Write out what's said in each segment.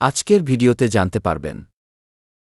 আজকের ভিডিওতে জানতে পারবেন।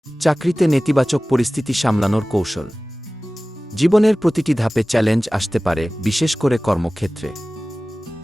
চাকরিতে নেতিবাচক পরিস্থিতি সামলানোর কৌশল। জীবনের প্রতিটি ধাপে চ্যালেঞ্জ আসতে পারে, বিশেষ করে কর্মক্ষেত্রে।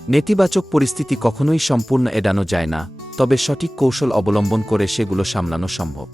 নেতিবাচক পরিস্থিতি কখনোই সম্পূর্ণ এড়ানো যায় না, তবে সঠিক কৌশল অবলম্বন করে সেগুলো সামলানো সম্ভব।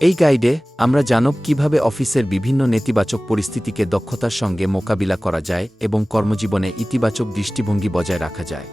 এই গাইডে আমরা জানব কীভাবে অফিসের বিভিন্ন নেতিবাচক পরিস্থিতিকে দক্ষতার সঙ্গে মোকাবিলা করা যায় এবং কর্মজীবনে ইতিবাচক দৃষ্টিভঙ্গি বজায় রাখা যায়।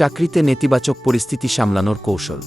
চাকরিতে নেতিবাচক পরিস্থিতি সামলানোর কৌশল।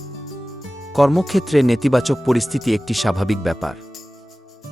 কর্মক্ষেত্রে নেতিবাচক পরিস্থিতি একটি স্বাভাবিক ব্যাপার।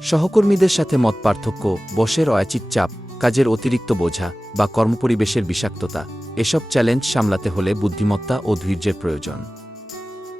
সহকর্মীদের সাথে মত পার্থক্য, বসের অয়াচিত চাপ, কাজের অতিরিক্ত বোঝা বা কর্মপরিবেশের বিষাক্ততা, এসব চ্যালেঞ্জ সামলাতে হলে বুদ্ধিমত্তা ও ধৈর্যের প্রয়োজন।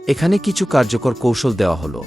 এখানে কিছু কার্যকর কৌশল দেওয়া হল।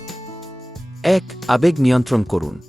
এক, আবেগ নিয়ন্ত্রণ করুন।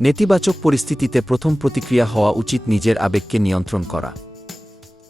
নেতিবাচক পরিস্থিতিতে প্রথম প্রতিক্রিয়া হওয়া উচিত নিজের আবেগকে নিয়ন্ত্রণ করা।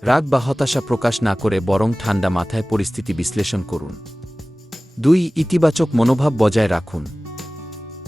রাগ বা হতাশা প্রকাশ না করে বরং ঠান্ডা মাথায় পরিস্থিতি বিশ্লেষণ করুন। দুই, ইতিবাচক মনোভাব বজায় রাখুন।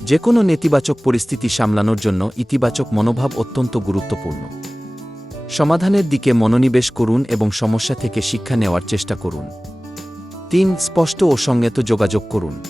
যে কোনো নেতিবাচক পরিস্থিতি সামলানোর জন্য ইতিবাচক মনোভাব অত্যন্ত গুরুত্বপূর্ণ। সমাধানের দিকে মনোনিবেশ করুন এবং সমস্যা থেকে শিক্ষা নেওয়ার চেষ্টা করুন। তিন, স্পষ্ট ও সংজ্ঞাত যোগাযোগ করুন।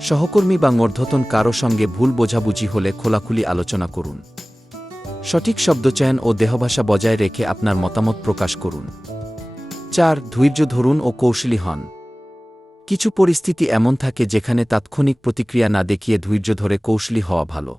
সহকর্মী বা মর্ধতন কারও সঙ্গে ভুল বোঝাবুঝি হলে খোলাখুলি আলোচনা করুন। সঠিক শব্দচয়ন ও দেহভাষা বজায় রেখে আপনার মতামত প্রকাশ করুন। চার, ধৈর্য ধরুন ও কৌশলী হন। কিছু পরিস্থিতি এমন থাকে যেখানে তাৎক্ষণিক প্রতিক্রিয়া না দেখিয়ে ধৈর্য ধরে কৌশলী হওয়া ভালো।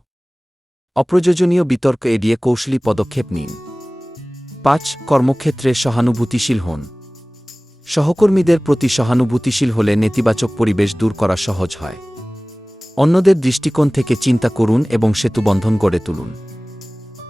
অপ্রয়োজনীয় বিতর্ক এড়িয়ে কৌশলী পদক্ষেপ নিন। পাঁচ, কর্মক্ষেত্রে সহানুভূতিশীল হন। সহকর্মীদের প্রতি সহানুভূতিশীল হলে নেতিবাচক পরিবেশ দূর করা সহজ হয়। অন্যদের দৃষ্টিকোণ থেকে চিন্তা করুন এবং সেতুবন্ধন গড়ে তুলুন।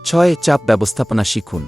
ছয় চাপ ব্যবস্থাপনা শিখুন।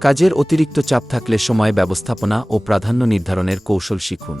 কাজের অতিরিক্ত চাপ থাকলে সময় ব্যবস্থাপনা ও প্রাধান্য নির্ধারণের কৌশল শিখুন।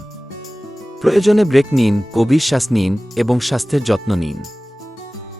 প্রয়োজনে ব্রেক নিন, গভীর শ্বাস নিন এবং স্বাস্থ্যের যত্ন নিন।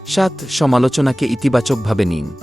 সাত, সমালোচনাকে ইতিবাচকভাবে নিন।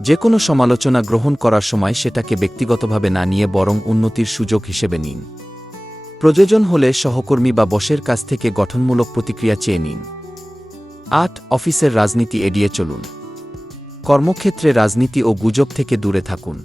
যে কোনো সমালোচনা গ্রহণ করার সময় সেটাকে ব্যক্তিগতভাবে না নিয়ে বরং উন্নতির সুযোগ হিসেবে নিন। প্রয়োজন হলে সহকর্মী বা বসের কাছ থেকে গঠনমূলক প্রতিক্রিয়া চেয়ে নিন। আট, অফিসের রাজনীতি এড়িয়ে চলুন। কর্মক্ষেত্রে রাজনীতি ও গুজব থেকে দূরে থাকুন।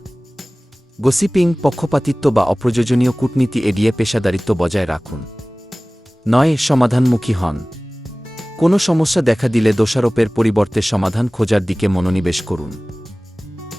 গসিপিং, পক্ষপাতিত্ব বা অপ্রয়োজনীয় কূটনীতি এড়িয়ে পেশাদারিত্ব বজায় রাখুন। নয়, সমাধানমুখী হন। কোনো সমস্যা দেখা দিলে দোষারোপের পরিবর্তে সমাধান খোঁজার দিকে মনোনিবেশ করুন।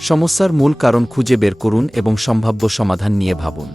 সমস্যার মূল কারণ খুঁজে বের করুন এবং সম্ভাব্য সমাধান নিয়ে ভাবুন।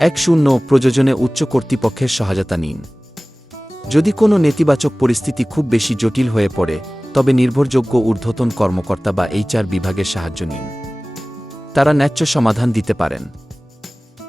এক শূন্য, প্রযোজনে উচ্চ কর্তৃপক্ষের সহায়তা নিন। যদি কোনো নেতিবাচক পরিস্থিতি খুব বেশি জটিল হয়ে পড়ে তবে নির্ভরযোগ্য ঊর্ধ্বতন কর্মকর্তা বা এইচআর বিভাগের সাহায্য নিন। তারা ন্যায্য সমাধান দিতে পারেন।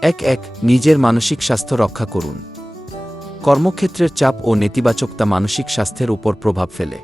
এক এক, নিজের মানসিক স্বাস্থ্য রক্ষা করুন। কর্মক্ষেত্রের চাপ ও নেতিবাচকতা মানসিক স্বাস্থ্যের উপর প্রভাব ফেলে।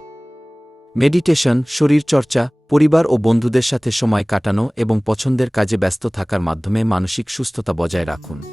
মেডিটেশন, শরীরচর্চা, পরিবার ও বন্ধুদের সাথে সময় কাটানো এবং পছন্দের কাজে ব্যস্ত থাকার মাধ্যমে মানসিক সুস্থতা বজায় রাখুন।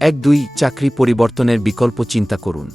এক দুই, চাকরি পরিবর্তনের বিকল্প চিন্তা করুন।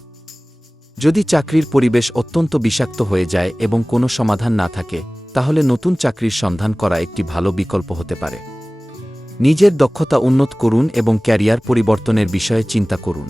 যদি চাকরির পরিবেশ অত্যন্ত বিষাক্ত হয়ে যায় এবং কোনো সমাধান না থাকে, তাহলে নতুন চাকরির সন্ধান করা একটি ভালো বিকল্প হতে পারে। নিজের দক্ষতা উন্নত করুন এবং ক্যারিয়ার পরিবর্তনের বিষয়ে চিন্তা করুন।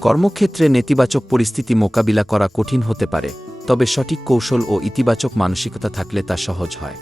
কর্মক্ষেত্রে নেতিবাচক পরিস্থিতি মোকাবিলা করা কঠিন হতে পারে, তবে সঠিক কৌশল ও ইতিবাচক মানসিকতা থাকলে তা সহজ হয়।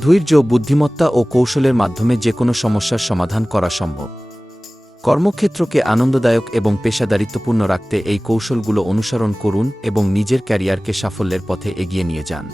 ধৈর্য, বুদ্ধিমত্তা ও কৌশলের মাধ্যমে যে কোনো সমস্যার সমাধান করা সম্ভব। কর্মক্ষেত্রকে আনন্দদায়ক এবং পেশাদারিত্বপূর্ণ রাখতে এই কৌশলগুলো অনুসরণ করুন এবং নিজের ক্যারিয়ারকে সাফল্যের পথে এগিয়ে নিয়ে যান।